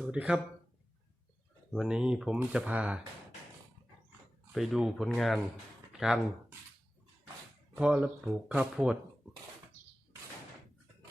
สวัสดีครับ วันนี้ผมจะพา ไปดูผลงานการเพาะและปลูกข้าวโพด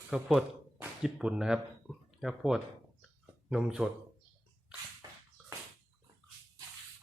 ข้าวโพดญี่ปุ่นนะครับข้าวโพดนมสด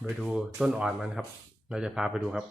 ไปดูต้นอ่อนมันครับ เราจะพาไปดูครับ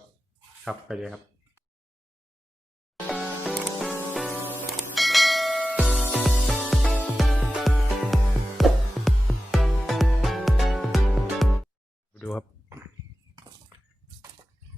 ครับไปเลยครับ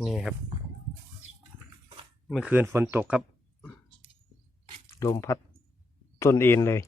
นี่ครับ เมื่อคืนฝนตกครับ ลมพัดต้นเอ็นเลย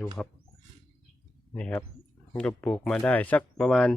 ดูครับ นี่ครับ มันก็ปลูกมาได้สักประมาณ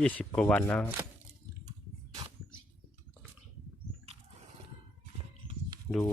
ยี่สิบกว่าวันแล้วครับดู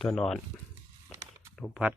ต้นอ่อนลมพัด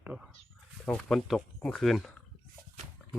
ทั้งฝนตกเมื่อคืน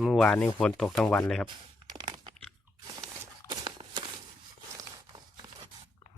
เมื่อวานนี้ฝนตกทั้งวันเลยครับ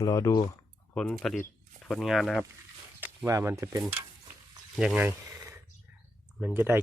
รอดูผลผลิตผลงานนะครับ ว่ามันจะเป็นยังไง มันจะได้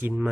กินไหม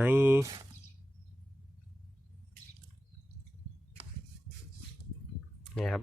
เนี่ยครับ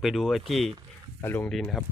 ไปดูไอ้ที่อาลงดินครับ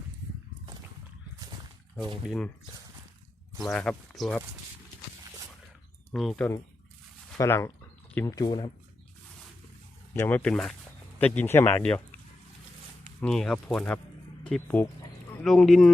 อาลงดินมาครับ ดูครับ นี่ต้นฝรั่งกิมจูนะครับ ยังไม่เป็นหมากจะกินแค่หมากเดียว นี่ครับผลครับ ที่ปลูกลงดิน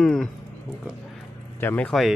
ก็จะไม่ค่อย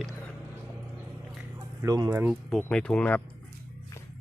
ร่มเหมือนปลูกในถุงนะครับ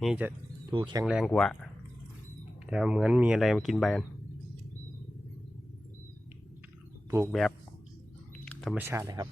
นี่จะดูแข็งแรงกว่า แต่เหมือนมีอะไรมากินใบนปลูกแบบธรรมชาติเลยครับ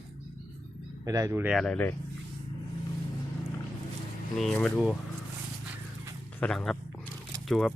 ไม่ได้ดูแลอะไรเลย นี่มาดูฝรั่งครับ จูครับ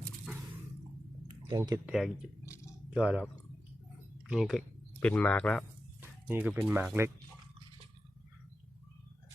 ยังจะแตกยอดหรอก นี่ก็เป็นหมากแล้ว นี่ก็เป็นหมากเล็ก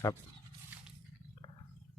ครับ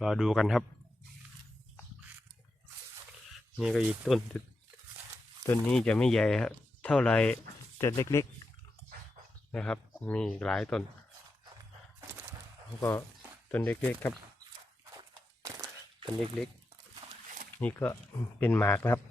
รอดูกันครับ นี่ก็อีกต้น ต้นนี้จะไม่ใหญ่ครับเท่าไรจะเล็กๆนะครับ มีหลายต้นแล้วก็ต้นเล็กๆครับ ต้นเล็กๆ นี่ก็เป็นหมากนะครับ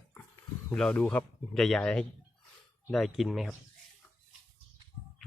เราดูครับจะใหญ่ให้ได้กินไหมครับ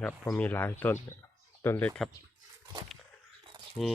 ครับเพราะมีหลายต้นต้นเล็กครับนี่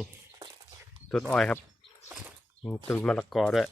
ต้นอ้อยครับมีต้นมะละกอด้วย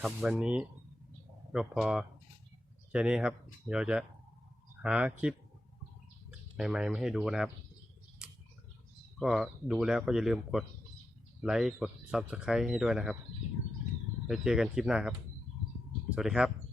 ครับวันนี้ก็พอแค่นี้ครับ เดี๋ยวจะหาคลิปใหม่ๆมาให้ดูนะครับ ก็ดูแล้วก็อย่าลืมกดไลค์กด Subscribe ให้ด้วยนะครับ แล้วเจอกันคลิปหน้าครับ สวัสดีครับ